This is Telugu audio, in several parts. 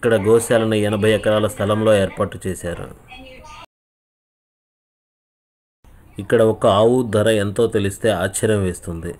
ఇక్కడ గోశాలను ఎనభై ఎకరాల స్థలంలో ఏర్పాటు చేశారు. ఇక్కడ ఒక ఆవు ధర ఎంతో తెలిస్తే ఆశ్చర్యం వేస్తుంది.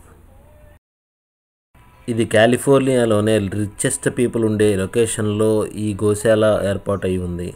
ఇది కాలిఫోర్నియాలోనే రిచెస్ట్ పీపుల్ ఉండే లొకేషన్లో ఈ గోశాల ఏర్పాటై ఉంది.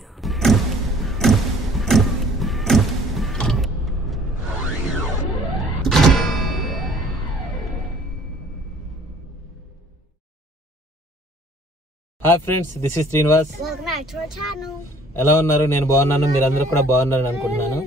Hi friends this is Srinivas. ఎలా ఉన్నారు? నేను బాగున్నాను మీరందరూ కూడా బాగున్నారని అనుకుంటున్నాను.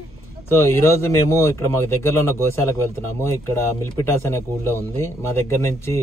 సో ఈ రోజు మేము ఇక్కడ మాకు దగ్గరలో ఉన్న గోశాలకు వెళ్తున్నాము. ఇక్కడ మిల్పిటాస్ అనే ఊళ్ళో ఉంది. మా దగ్గర నుంచి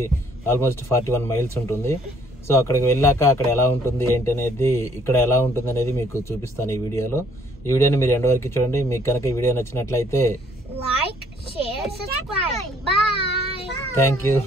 ఆల్మోస్ట్ ఫార్టీ వన్ మైల్స్ ఉంటుంది. సో అక్కడికి వెళ్ళాక అక్కడ ఎలా ఉంటుంది ఏంటి అనేది ఇక్కడ ఎలా ఉంటుంది అనేది మీకు చూపిస్తాను ఈ వీడియోలో. ఈ వీడియోని మీరు ఎండ్ వరకు చూడండి. మీకు కనుక ఈ వీడియో నచ్చినట్లయితే. థ్యాంక్ యూ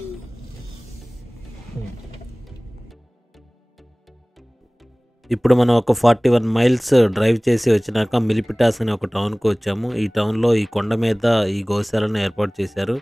ఇప్పుడు మనం ఒక ఫార్టీ వన్ మైల్స్ డ్రైవ్ చేసి వచ్చినాక మిలిపిటాస్ అనే ఒక టౌన్కి వచ్చాము. ఈ టౌన్లో ఈ కొండ మీద ఈ గోశాలను ఏర్పాటు చేశారు.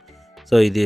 సో ఇది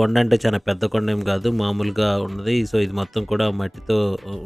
కొండ అంటే చాలా పెద్ద కొండ ఏం కాదు మామూలుగా ఉన్నది. సో ఇది మొత్తం కూడా మట్టితో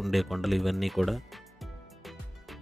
ఉండే కొండలు ఇవన్నీ కూడా.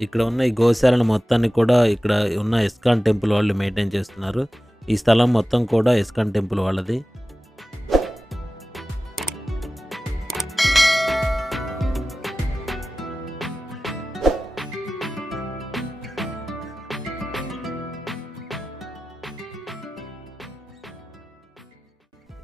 ఇక్కడ ఉన్న ఈ గోశాలను మొత్తాన్ని కూడా ఇక్కడ ఉన్న ఇస్కాన్ టెంపుల్ వాళ్ళు మెయింటైన్ చేస్తున్నారు. ఈ స్థలం మొత్తం కూడా ఇస్కాన్ టెంపుల్ వాళ్ళది.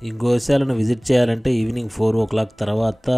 ఈ గోశాలను విజిట్ చేయాలంటే ఈవినింగ్ ఫోర్ ఓ క్లాక్ తర్వాత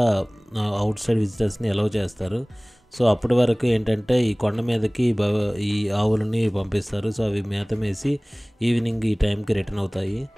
అవుట్ సైడ్ విజిటర్స్ని అలౌ చేస్తారు. సో అప్పటి వరకు ఏంటంటే ఈ కొండ మీదకి ఈ ఆవులని పంపిస్తారు. సో అవి మేత మేసి ఈవినింగ్ ఈ టైంకి రిటర్న్ అవుతాయి.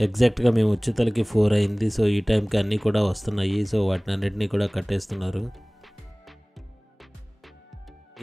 ఎగ్జాక్ట్గా మేము వచ్చేతలకి ఫోర్ అయింది. సో ఈ టైంకి అన్నీ కూడా వస్తున్నాయి. సో వాటిని అన్నిటినీ కూడా కట్టేస్తున్నారు.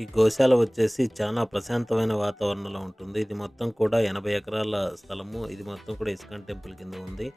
ఈ గోశాల వచ్చేసి చాలా ప్రశాంతమైన వాతావరణంలో ఉంటుంది. ఇది మొత్తం కూడా ఎనభై ఎకరాల స్థలము. ఇది మొత్తం కూడా ఇస్కాన్ టెంపుల్ కింద ఉంది.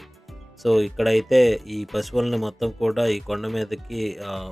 సో ఇక్కడైతే ఈ పశువులని మొత్తం కూడా ఈ కొండ మీదకి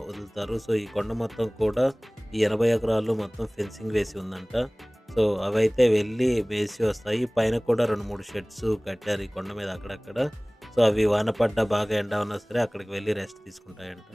వదులుతారు. సో ఈ కొండ మొత్తం కూడా ఈ ఎనభై ఎకరాలు మొత్తం ఫెన్సింగ్ వేసి ఉందంట. సో అవైతే వెళ్ళి వేసి వస్తాయి. పైన కూడా రెండు మూడు షెడ్స్ కట్టారు ఈ కొండ మీద అక్కడక్కడ. సో అవి వాన పడ్డ బాగా ఎండ ఉన్నా సరే అక్కడికి వెళ్ళి రెస్ట్ తీసుకుంటాయంట.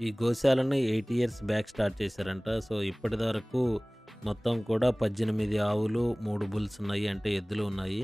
ఈ గోశాలను ఎయిట్ ఇయర్స్ బ్యాక్ స్టార్ట్ చేశారంట. సో ఇప్పటి వరకు మొత్తం కూడా పద్దెనిమిది ఆవులు మూడు బుల్స్ ఉన్నాయి అంటే ఎద్దులు ఉన్నాయి.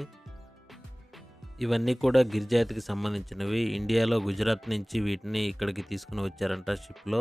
ఇవన్నీ కూడా గిరిజాతికి సంబంధించినవి. ఇండియాలో గుజరాత్ నుంచి వీటిని ఇక్కడికి తీసుకుని వచ్చారంట షిప్లో.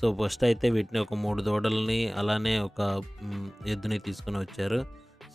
సో ఫస్ట్ అయితే వీటిని ఒక మూడు దూడల్ని అలానే ఒక ఎద్దుని తీసుకుని వచ్చారు.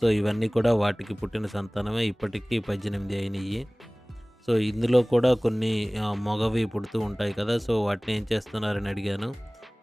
సో ఇవన్నీ కూడా వాటికి పుట్టిన సంతానమే. ఇప్పటికీ పద్దెనిమిది అయినాయి సో ఇందులో కూడా కొన్ని మగవి పుడుతూ ఉంటాయి కదా సో వాటిని ఏం చేస్తున్నారని అడిగాను.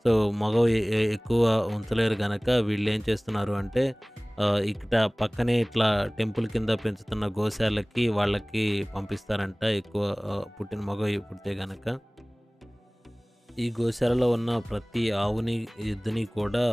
సో మగవి ఎక్కువ ఉంచలేరు కనుక వీళ్ళు ఏం చేస్తున్నారు అంటే ఇక్కడ పక్కనే ఇట్లా టెంపుల్ కింద పెంచుతున్న గోశాలకి వాళ్ళకి పంపిస్తారంట ఎక్కువ పుట్టిన మగవి పుడితే కనుక ఈ గోశాలలో ఉన్న ప్రతి ఆవుని ఎద్దుని కూడా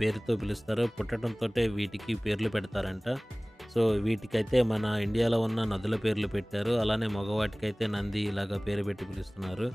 పేరుతో పిలుస్తారు. పుట్టడంతో వీటికి పేర్లు పెడతారంట. సో వీటికైతే మన ఇండియాలో ఉన్న నదుల పేర్లు పెట్టారు. అలానే మగవాటికైతే నంది ఇలాగ పేరు పెట్టి పిలుస్తున్నారు.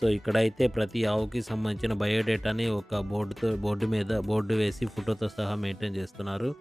సో ఇక్కడైతే ప్రతి ఆవుకి సంబంధించిన బయోడేటాని ఒక బోర్డుతో బోర్డు మీద బోర్డు వేసి ఫోటోతో సహా మెయింటైన్ చేస్తున్నారు.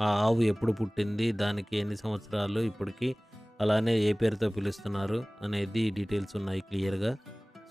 ఆ ఆవు ఎప్పుడు పుట్టింది దానికి ఎన్ని సంవత్సరాలు ఇప్పటికి అలానే ఏ పేరుతో పిలుస్తున్నారు అనేది డీటెయిల్స్ ఉన్నాయి క్లియర్గా.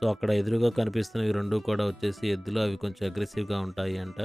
సో అక్కడ ఎదురుగా కనిపిస్తున్నవి రెండు కూడా వచ్చేసి ఎద్దులు అవి కొంచెం అగ్రెసివ్గా ఉంటాయి అంట.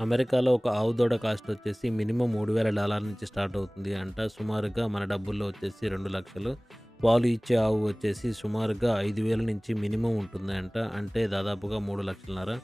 అమెరికాలో ఒక ఆవు దూడ కాస్ట్ వచ్చేసి మినిమం మూడు వేల డాలర్ నుంచి స్టార్ట్ అవుతుంది అంట. సుమారుగా మన డబ్బుల్లో వచ్చేసి రెండు లక్షలు. పాలు ఇచ్చే ఆవు వచ్చేసి సుమారుగా ఐదు వేల నుంచి మినిమం ఉంటుంది అంట. అంటే దాదాపుగా మూడు లక్షలన్నర.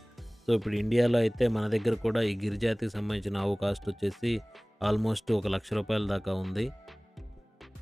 సో ఇప్పుడు ఇండియాలో అయితే మన దగ్గర కూడా ఈ గిరిజాతికి సంబంధించిన ఆవు కాస్ట్ వచ్చేసి ఆల్మోస్ట్ ఒక లక్ష రూపాయల దాకా ఉంది.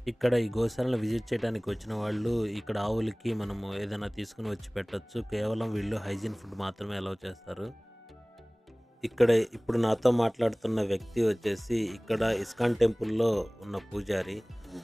ఇక్కడ ఈ గోశాలను విజిట్ చేయడానికి వచ్చిన వాళ్ళు ఇక్కడ ఆవులకి మనము ఏదైనా తీసుకుని వచ్చి పెట్టచ్చు. కేవలం వీళ్ళు హైజీన్ ఫుడ్ మాత్రమే అలౌ చేస్తారు. ఇక్కడ ఇప్పుడు నాతో మాట్లాడుతున్న వ్యక్తి వచ్చేసి ఇక్కడ ఇస్కాన్ టెంపుల్లో ఉన్న పూజారి.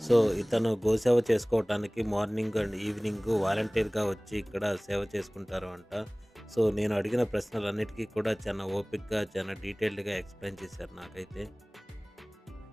సో ఇతను గోసేవ చేసుకోవటానికి మార్నింగ్ అండ్ ఈవినింగ్ వాలంటీర్గా వచ్చి ఇక్కడ సేవ చేసుకుంటారు అంట. సో నేను అడిగిన ప్రశ్నలన్నిటికీ కూడా చాలా ఓపిక్గా చాలా డీటెయిల్డ్గా ఎక్స్ప్లెయిన్ చేశారు నాకైతే.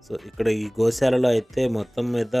సో ఇక్కడ ఈ గోశాలలో అయితే మొత్తం మీద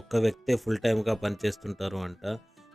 ఒక్క వ్యక్తే ఫుల్ టైమ్గా పనిచేస్తుంటారు అంట.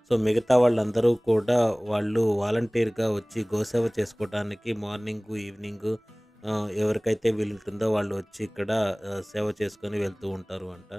సో మిగతా వాళ్ళందరూ కూడా వాళ్ళు వాలంటీర్గా వచ్చి గోసేవ చేసుకోవడానికి మార్నింగ్ ఈవినింగ్ ఎవరికైతే వీలుంటుందో వాళ్ళు వచ్చి ఇక్కడ సేవ చేసుకొని వెళ్తూ ఉంటారు అంట.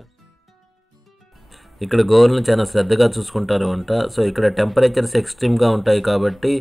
ఇక్కడ గోవులను చాలా శ్రద్ధగా చూసుకుంటారు అంట. సో ఇక్కడ టెంపరేచర్స్ ఎక్స్ట్రీమ్గా ఉంటాయి కాబట్టి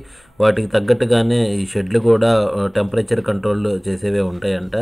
వాటికి తగ్గట్టుగానే ఈ షెడ్లు కూడా టెంపరేచర్ కంట్రోల్ చేసేవే ఉంటాయంట.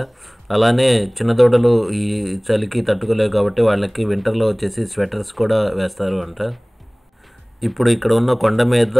అలానే చిన్న దూడలు ఈ చలికి తట్టుకోలేవు కాబట్టి వాళ్ళకి వింటర్లో వచ్చేసి స్వెటర్స్ కూడా వేస్తారు అంట. ఇప్పుడు ఇక్కడ ఉన్న కొండ మీద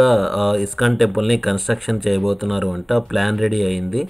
ఇస్కాన్ టెంపుల్ని కన్స్ట్రక్షన్ చేయబోతున్నారు అంట. ప్లాన్ రెడీ అయింది.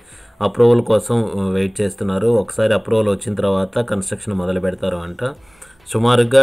అప్రూవల్ కోసం వెయిట్ చేస్తున్నారు. ఒకసారి అప్రూవల్ వచ్చిన తర్వాత కన్స్ట్రక్షన్ మొదలు పెడతారు అంట. సుమారుగా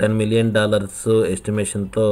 టెన్ మిలియన్ డాలర్స్ ఎస్టిమేషన్తో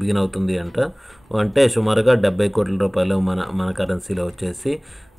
బిగిన్ అవుతుంది అంట. అంటే సుమారుగా డెబ్బై కోట్ల రూపాయలు మన మన కరెన్సీలో వచ్చేసి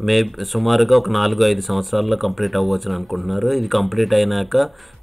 మే సుమారుగా ఒక నాలుగు ఐదు సంవత్సరాల్లో కంప్లీట్ అవ్వచ్చు అని అనుకుంటున్నారు. ఇది కంప్లీట్ అయినాక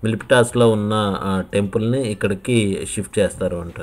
మిలిపిటాస్లో ఉన్న టెంపుల్ని ఇక్కడికి షిఫ్ట్ చేస్తారు అంట.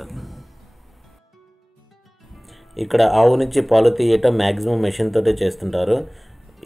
ఇక్కడ ఆవు నుంచి పాలు తీయటం మ్యాక్సిమం మెషిన్ తోటే చేస్తుంటారు.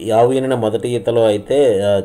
ఈ ఆవు ఈనిన మొదటి ఈతలో అయితే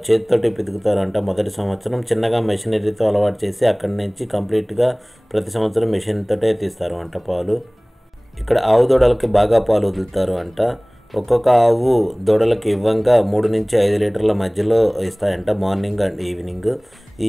చేతితోటి పితుకుతారంట మొదటి సంవత్సరం. చిన్నగా మెషినరీతో అలవాటు చేసి అక్కడి నుంచి కంప్లీట్గా ప్రతి సంవత్సరం మెషిన్ తోటే తీస్తారు అంట పాలు. ఇక్కడ ఆవు దూడలకి బాగా పాలు వదులుతారు అంట ఒక్కొక్క ఆవు దూడలకి ఇవ్వంగా మూడు నుంచి ఐదు లీటర్ల మధ్యలో ఇస్తాయంట మార్నింగ్ అండ్ ఈవినింగ్.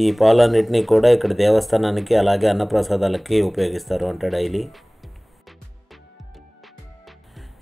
ఈ పాలన్నింటినీ కూడా ఇక్కడ దేవస్థానానికి అలాగే అన్నప్రసాదాలకి ఉపయోగిస్తారు అంట డైలీ.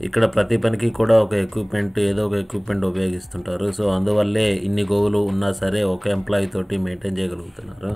ఇక్కడ ప్రతి పనికి కూడా ఒక ఎక్విప్మెంట్ ఏదో ఒక ఎక్విప్మెంట్ ఉపయోగిస్తుంటారు. సో అందువల్లే ఇన్ని గోవులు ఉన్నా సరే ఒక ఎంప్లాయీ తోటి మెయింటైన్ చేయగలుగుతున్నారు.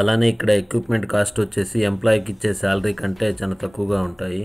అలానే ఇక్కడ ఎక్విప్మెంట్ కాస్ట్ వచ్చేసి ఎంప్లాయీకి ఇచ్చే శాలరీ కంటే చాలా తక్కువగా ఉంటాయి.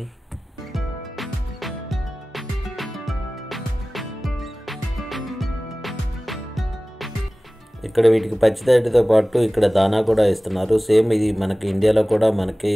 ఇక్కడ వీటికి పచ్చిదాటితో పాటు ఇక్కడ దానా కూడా ఇస్తున్నారు. సేమ్ ఇది మనకి ఇండియాలో కూడా మనకి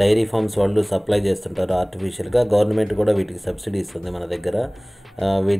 డైరీ ఫార్మ్స్ వాళ్ళు సప్లై చేస్తుంటారు ఆర్టిఫిషియల్గా. గవర్నమెంట్ కూడా వీటికి సబ్సిడీ ఇస్తుంది మన దగ్గర.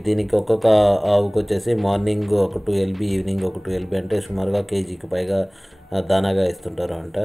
దీనికి ఒక్కొక్క ఆవుకు వచ్చేసి మార్నింగ్ ఒక టూ ఎల్బీ ఈవినింగ్ ఒక టూ ఎల్బీ అంటే సుమారుగా కేజీకి పైగా దానాగా ఇస్తుంటారు అంట.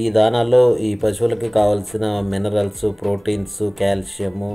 ఈ దానాల్లో ఈ పశువులకి కావాల్సిన మినరల్స్ ప్రోటీన్స్ కాల్షియము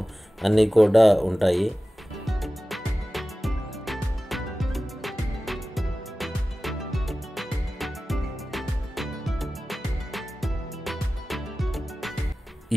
అన్నీ కూడా ఉంటాయి.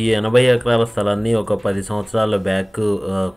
ఈ ఎనభై ఎకరాల స్థలాన్ని ఒక పది సంవత్సరాల బ్యాక్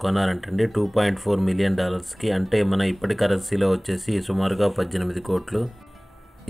కొనారంటండి టూ పాయింట్ ఫోర్ మిలియన్ డాలర్స్కి. అంటే మన ఇప్పటి కరెన్సీలో వచ్చేసి సుమారుగా పద్దెనిమిది కోట్లు.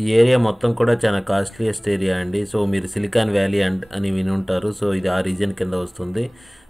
ఈ ఏరియా మొత్తం కూడా చాలా కాస్ట్లీయెస్ట్ ఏరియా అండి. సో మీరు సిలికాన్ వ్యాలీ అండ్ అని విని ఉంటారు. సో ఇది ఆ రీజన్ కింద వస్తుంది.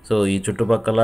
సో ఈ చుట్టుపక్కల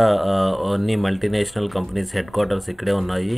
అన్ని మల్టీనేషనల్ కంపెనీస్ హెడ్ క్వార్టర్స్ ఇక్కడే ఉన్నాయి.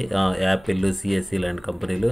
యాపిల్ సిఎస్సి లాంటి కంపెనీలు.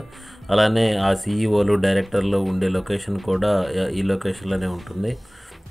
అలానే ఆ సీఈఓలు డైరెక్టర్లు ఉండే లొకేషన్ కూడా ఈ లొకేషన్లోనే ఉంటుంది.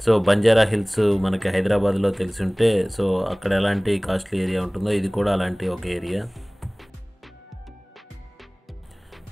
సో బంజారా హిల్స్ మనకి హైదరాబాద్లో తెలిసి ఉంటే సో అక్కడ ఎలాంటి కాస్ట్లీ ఏరియా ఉంటుందో ఇది కూడా అలాంటి ఒక ఏరియా.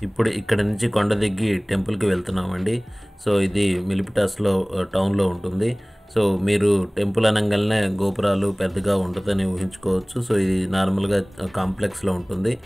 ఇప్పుడు ఇక్కడ నుంచి కొండ దిగి టెంపుల్కి వెళ్తున్నామండి. సో ఇది మిలిపిటాస్లో టౌన్లో ఉంటుంది. సో మీరు టెంపుల్ అనగానే గోపురాలు పెద్దగా ఉంటుందని ఊహించుకోవచ్చు. సో ఇది నార్మల్గా కాంప్లెక్స్లో ఉంటుంది.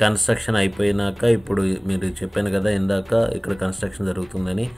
కన్స్ట్రక్షన్ అయిపోయినాక ఇప్పుడు మీరు చెప్పాను కదా ఇందాక ఇక్కడ కన్స్ట్రక్షన్ జరుగుతుందని.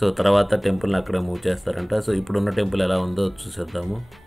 సో తర్వాత టెంపుల్ని అక్కడ మూవ్ చేస్తారంట. సో ఇప్పుడున్న టెంపుల్ ఎలా ఉందో చూసేద్దాము.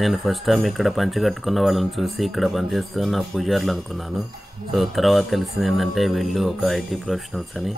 నేను ఫస్ట్ టైం ఇక్కడ కట్టుకున్న వాళ్ళని చూసి ఇక్కడ పనిచేస్తున్న పూజారులు అనుకున్నాను. సో తర్వాత తెలిసింది ఏంటంటే వీళ్ళు ఒక ఐటీ ప్రొఫెషనల్స్ అని.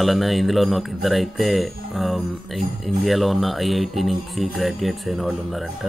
అలానే ఇందులో నాకు ఇద్దరు అయితే um, ఇండియాలో ఉన్న ఐఐటి నుంచి గ్రాడ్యుయేట్స్ అయిన వాళ్ళు ఉన్నారంట.